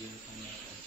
Bismillahirrahmanirrahim.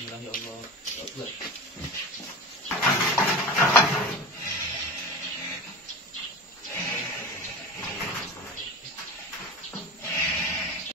Ya Allah, Allah.